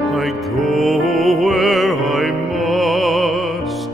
I go where I must.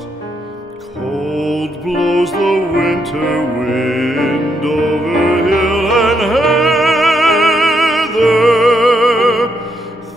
Cold blows the winter wind over hill and heather.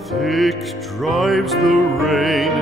Thick drives the rain,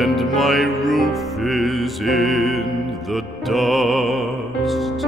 and my roof is in the dust.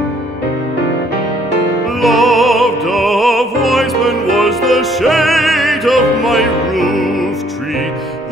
Loved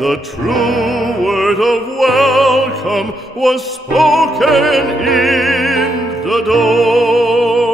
The true word of welcome was spoken in the door.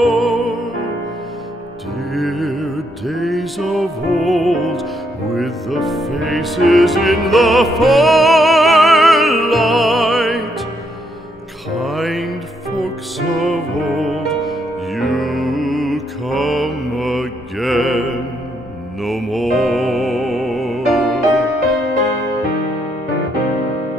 Dear days of old, with the faces in the firelight,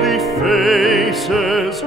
kindly faces.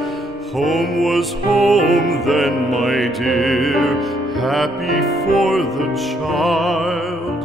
Home was home then, my dear, happy for the child.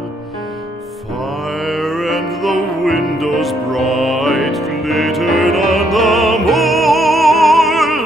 Fire and the windows bright glittered on the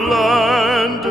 moorland.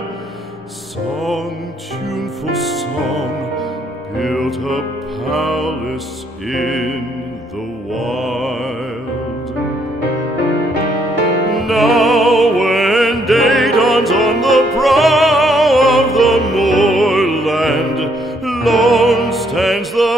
Song, tuneful song, built a palace in the wild.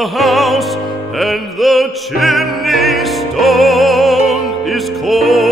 The house, and the chimney stone is cold.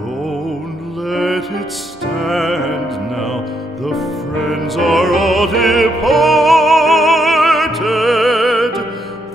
Lone, let it stand now. The friends are all departed.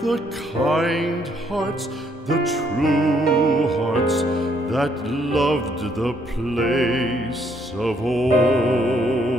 The kind hearts, the true hearts that loved the place of old.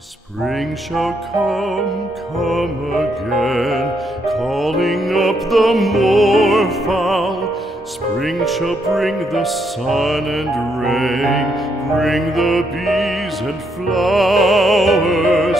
Spring shall come, come again, calling up the moorfowl. Spring shall bring the sun and rain, bring the bees and flowers.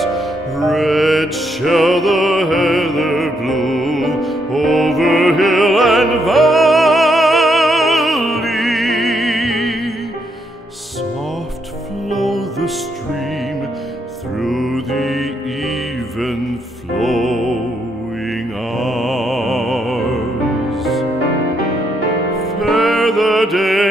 Red shall the heather bloom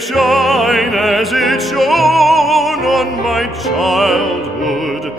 shine as it shone on my childhood.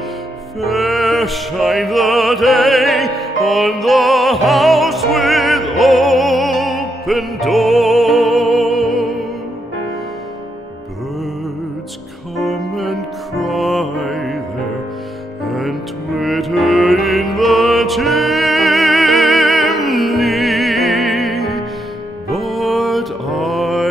Fair shine the day on the house with open door.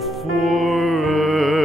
forever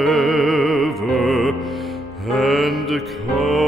and come.